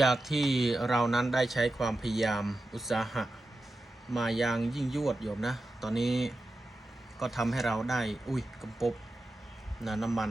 จากที่เรานั้นได้ใช้ความพยายามอุตสาหะ มาอย่างยิ่งยวดโยมนะ ตอนนี้ก็ทำให้เราได้ อุ้ยกระปบนะน้ำมัน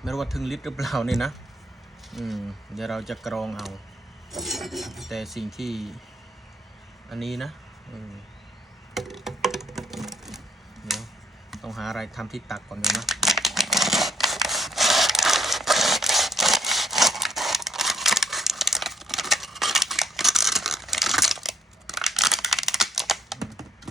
ไม่รู้ว่าถึงลิตรหรือเปล่าเนี่ยนะ อืม เดี๋ยวเราจะกรองเอา แต่สิ่งที่อันนี้นะอืมเดี๋ยวต้องหาอะไรทำที่ตักก่อนโยมนะ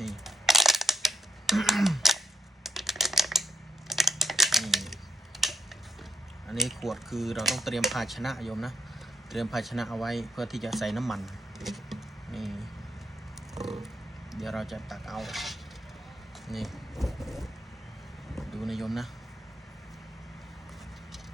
นี่ นี่ อันนี้ขวดคือเราต้องเตรียมภาชนะโยมนะ เตรียมภาชนะเอาไว้เพื่อที่จะใส่น้ำมัน นี่ เดี๋ยวเราจะตักเอา นี่ ดูนะโยมนะ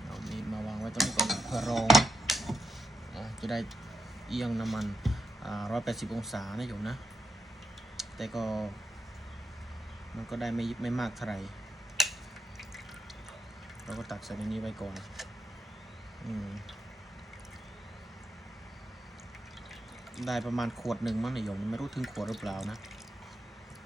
เอามีดมาวางไว้ตรงนี้ก่อนเพื่อรองจะได้เอียงน้ำมันร้อยแปดสิบองศานะโยมนะ แต่ก็ มันก็ได้ไม่ไม่มากเท่าไหร่เราก็ตักใส่ในนี้ไว้ก่อน อืมได้ประมาณขวดหนึ่งมั้งนายโยมไม่รู้ถึงขวดหรือเปล่านะ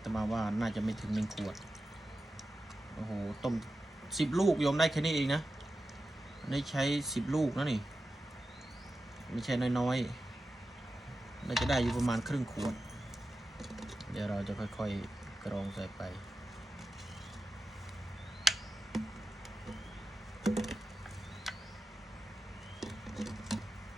แต่มาว่าน่าจะไม่ถึงหนึ่งขวด โอ้โห ต้มสิบลูกโยมได้แค่นี้เองนะได้ใช้สิบลูกนะนี่ ไม่ใช่น้อยๆ น่าจะได้อยู่ประมาณครึ่งขวด เดี๋ยวเราจะค่อยๆกรองใส่ไป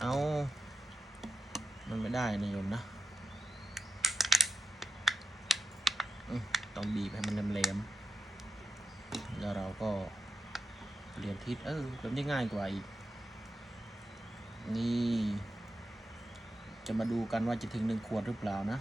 เอา มันไม่ได้นะโยมนะต้องบีบให้มันแหลมๆแล้วเราก็เปลี่ยนทิศเออแบบนี้ง่ายกว่าอีก นี่ จะมาดูกันว่าจะถึงหนึ่งขวดหรือเปล่านะ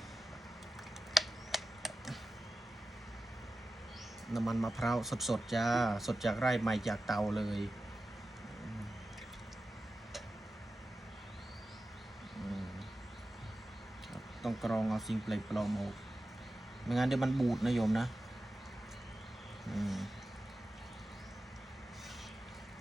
น้ำมันมะพร้าวสดๆจ้า สดจากไร่ใหม่จากเตาเลยต้องกรองเอาสิ่งเปลกปลอมออกไม่งั้นเดี๋ยวมันบูดนะโยมนะม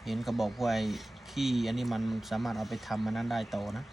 เห็นเขาบอกว่าไอ้ขี้อันนี้มันสามารถเอาไปทำมันนั้นได้ต่อนะ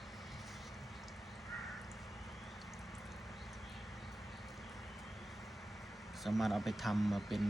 สามารถเอาไปทำมาเป็น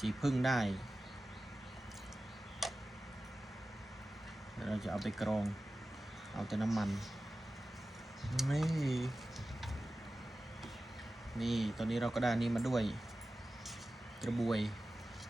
สีพึ่งได้ เราจะเอาไปกรอง เอาแต่น้ำมัน นี่ นี่ ตอนนี้เราก็ได้นี้มาด้วย กระบวย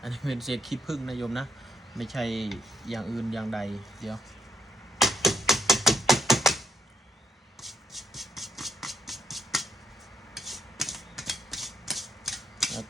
อันนี้เป็นเศษขี้ผึ้งนะโยมนะ ไม่ใช่อย่างอื่นอย่างใด เดี๋ยว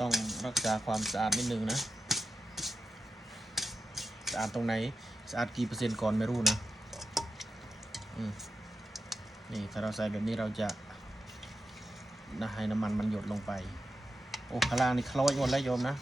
ต้องรักษาความสะอาดนิดนึงนะ สะอาดตรงไหน สะอาดกี่เปอร์เซ็นต์ก่อนไม่รู้นะนี่ถ้าเราใส่แบบนี้เราจะนะให้น้ำมันมันหยดลงไป โอ้ข้างล่างนี่คล้อยหมดแล้วโยมนะ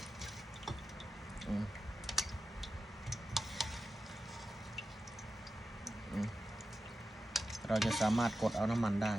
เราจะสามารถกดเอาน้ำมันได้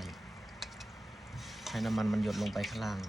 ให้น้ำมันมันหยดลงไปข้างล่าง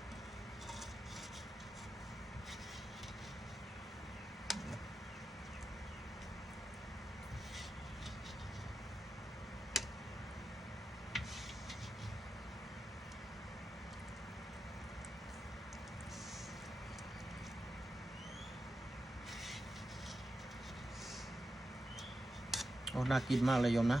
น่ากินมากเลยโยมนะ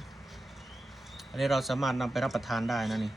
อันนี้เราสามารถนำไปรับประทานได้นะนี่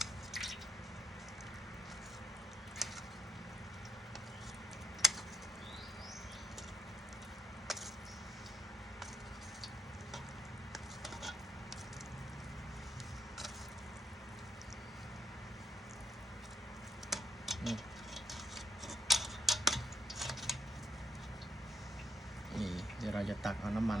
เราจะตักเอาน้ำมัน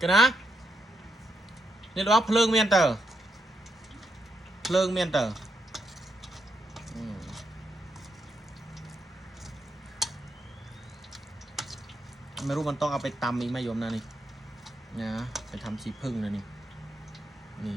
กันนะนี่ว่าเพลิงเมียนเตอร์เพลิงเมียนเตอร์ไม่รู้มันต้องเอาไปตำอีกไหมโยมนะนี่นะไปทำสีพึ่งนะนี่นี่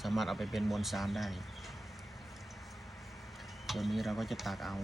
สามารถเอาไปเป็นมวลสารได้ตัวนี้เราก็จะตักเอา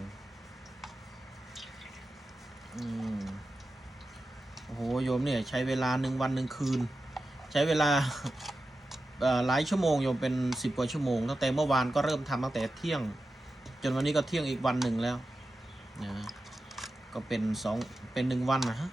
อืม โอ้โหโยมเนี่ยใช้เวลาหนึ่งวันหนึ่งคืน ใช้เวลาหลายชั่วโมงโยมเป็นสิบกว่าชั่วโมงตั้งแต่เมื่อวานก็เริ่มทำตั้งแต่เที่ยง จนวันนี้ก็เที่ยงอีกวันหนึ่งแล้วนะก็เป็นสองเป็นหนึ่งวันนะฮะ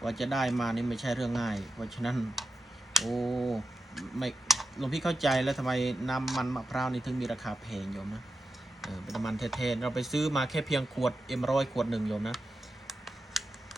กว่าจะได้มานี่ไม่ใช่เรื่องง่าย เพราะฉะนั้น โอ้ไม่หลวงพี่เข้าใจแล้วทำไมน้ำมันมะพร้าวนี่ถึงมีราคาแพงโยมนะเออเป็นน้ำมันเทศๆเราไปซื้อมาแค่เพียงขวดเอ็มร้อยขวดหนึ่งโยมนะ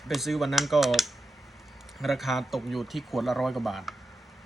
ไปซื้อวันนั้นก็ ราคาตกอยู่ที่ขวดละร้อยกว่าบาท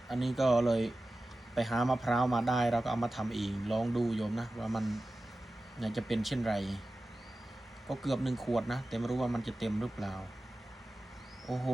อันนี้ก็เลยไปหามะพร้าวมาได้เราก็เอามาทำเองลองดูโยมนะว่ามันอยากจะเป็นเช่นไร ก็เกือบหนึ่งขวดนะแต่ไม่รู้ว่ามันจะเต็มหรือเปล่า โอ้โห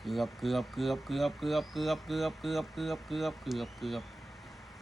เกือบเกือบเกือบเกือบเกือบเกือบเกือบเกือบเกือบเกือบเกือบเกือบ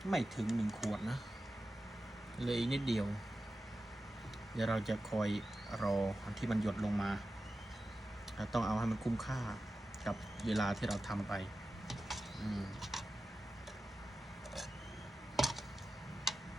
ไม่ถึงหนึ่งขวดนะเลยนิดเดียว เดี๋ยวเราจะคอยรอที่มันหยดลงมา เราต้องเอาให้มันคุ้มค่ากับเวลาที่เราทำไป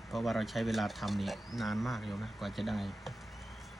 เพราะว่าเราใช้เวลาทำนี่นานมากโยมนะกว่าจะได้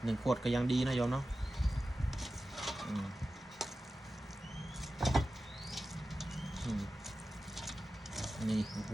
หนึ่งขวดก็ยังดีนะโยมเนาะนี่โอ้โห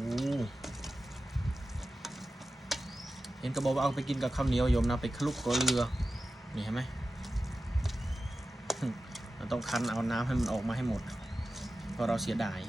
เห็นกระบอกว่าเอาไปกินกับข้าวเหนียวโยมนะไปคลุกกับเรือนี่เห็นไหม เราต้องคั้นเอาน้ำให้มันออกมาให้หมด เพราะเราเสียดาย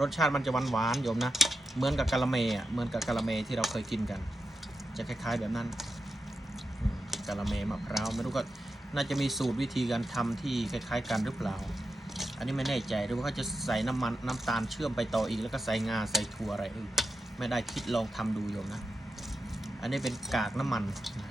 รสชาติมันจะหวานหวานๆโยมนะ เหมือนกับกะละเมอะเหมือนกับกะละเมที่เราเคยกินกัน จะคล้าย ๆแบบนั้นกะละเมมะพร้าวไม่รู้ก็น่าจะมีสูตรวิธีการทำที่คล้ายๆ กันหรือเปล่า อันนี้ไม่แน่ใจหรือว่าเขาจะใส่น้ำมันน้ำตาลเชื่อมไปต่ออีกแล้วก็ใส่งาใส่ถั่วอะไรเออไม่ได้คิดลองทำดูโยมนะ อันนี้เป็นกากน้ำมัน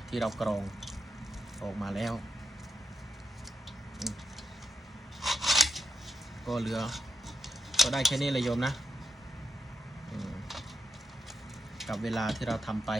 ที่เรากรองออกมาแล้ว ก็เหลือ ก็ได้แค่นี้เลยโยมนะกับเวลาที่เราทำไป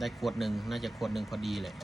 ได้ขวดหนึ่งน่าจะขวดหนึ่งพอดีเลย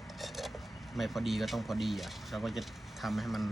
ไม่พอดีก็ต้องพอดีอะ เราก็จะทำให้มัน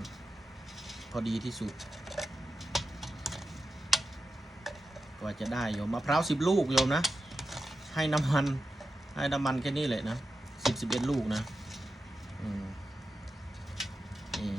พอดีที่สุดกว่าจะได้โยมมะพร้าวสิบลูกโยมนะ ให้น้ำมัน ให้น้ำมันแค่นี้เลยนะสิบสิบเอ็ดลูกนะนี่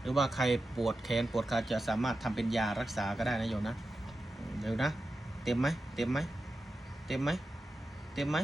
หรือว่าใครปวดแขนปวดขาจะสามารถทำเป็นยารักษาก็ได้นะโยมนะเดี๋ยวนะ เต็มไหมเต็มไหมเต็มไหมเต็มไหม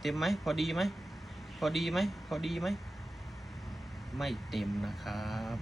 เต็มไหมพอดีไหมพอดีไหมพอดีไหมไม่เต็มนะครับ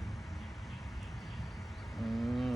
อื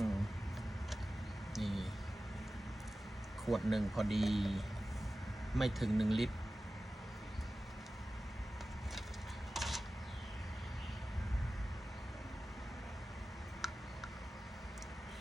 มนี่ขวดหนึ่งพอดี ไม่ถึงหนึ่งลิตร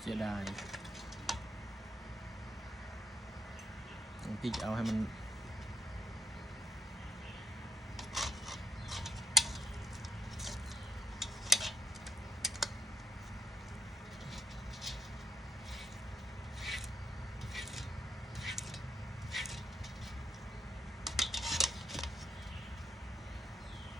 เสียดายพี่จะเอาให้มัน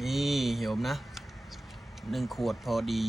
นี่เหยมนะหนึ่งขวดพอดี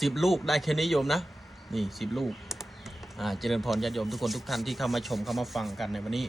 สิบลูกได้แค่นี้โยมนะ นี่สิบลูกอ่าเจริญพรญาติโยมทุกคนทุกท่านที่เข้ามาชมเข้ามาฟังกันในวันนี้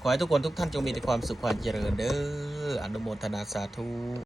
ขอให้ทุกคนทุกท่านจงมีแต่ความสุขความเจริญเด้ออนุโมทนาสาธุ